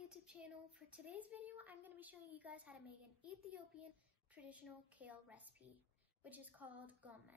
YouTube channel. For today's video, I'm going to be showing you guys how to make an Ethiopian traditional kale recipe, which is called gomen.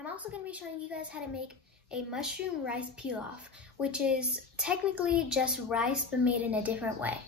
I'm also going to be showing you guys how to make a mushroom rice pilaf, which is technically just rice but made in a different way.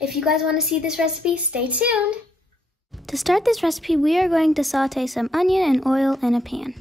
If you guys want to see this recipe, stay tuned. To start this recipe, we are going to saute some onion and oil in a pan.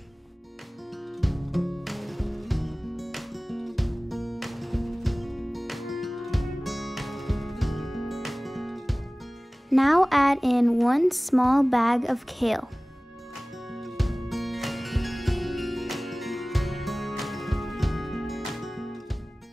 Now add in one small bag of kale.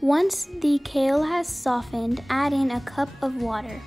Once the kale has softened, add in a cup of water.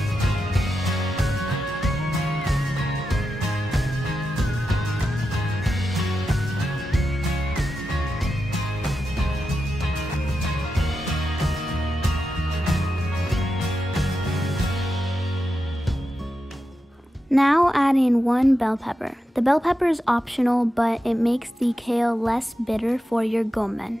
Now add in one bell pepper. The bell pepper is optional, but it makes the kale less bitter for your gomen.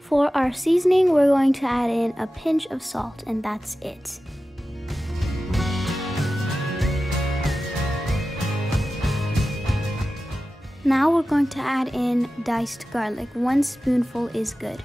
For our seasoning, we're going to add in a pinch of salt, and that's it. Now we're going to add in diced garlic. One spoonful is good.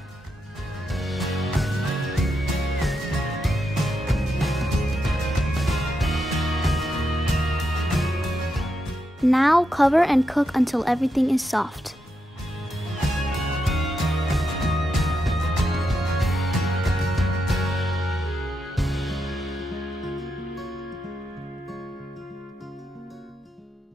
Now cover and cook until everything is soft.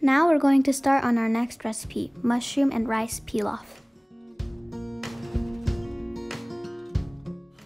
Now we're going to start on our next recipe, mushroom and rice pilaf.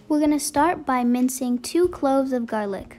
We're going to start by mincing two cloves of garlic.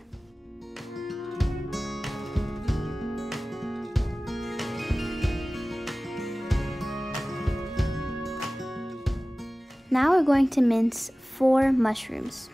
Going to mince four mushrooms.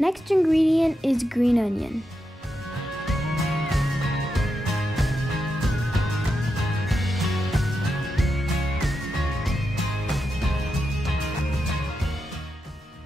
Next ingredient is green onion.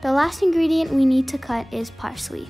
The last ingredient we need to cut is parsley.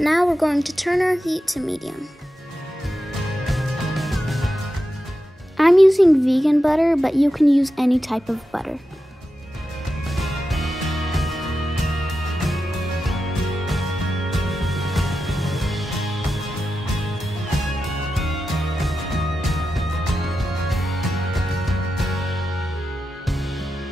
Now we're going to turn our heat to medium. I'm using vegan butter, but you can use any type of butter.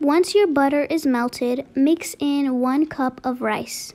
Once your butter is melted, mix in one cup of rice.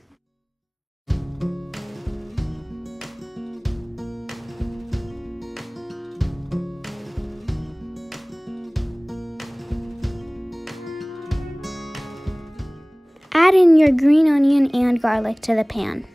Add in your green onion and garlic to the pan.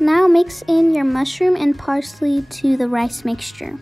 Now mix in your mushroom and parsley to the rice mixture.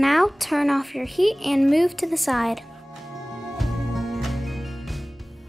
Now turn off your heat and move to the side.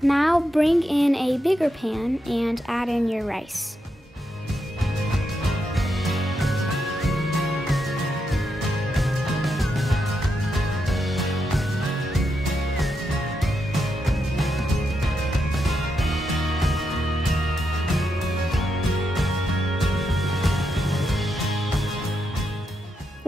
Now bring in a bigger pan and add in your rice.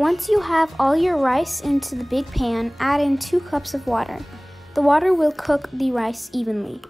Once you have all your rice into the big pan, add in 2 cups of water. The water will cook the rice evenly.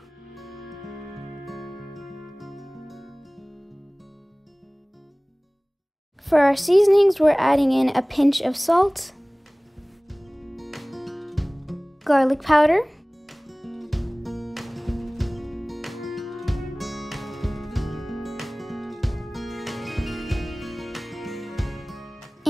For our seasonings, we're adding in a pinch of salt, garlic powder,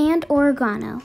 and oregano.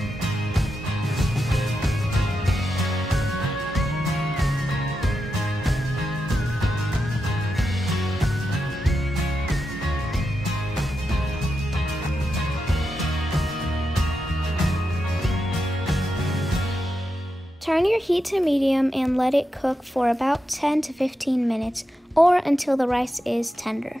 Turn your heat to medium and let it cook for about 10 to 15 minutes or until the rice is tender.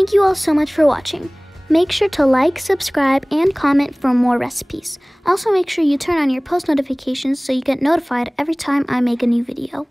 Thank you all so much for watching. Make sure to like, subscribe, and comment for more recipes. Also make sure you turn on your post notifications so you get notified every time I make a new video.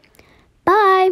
Bye!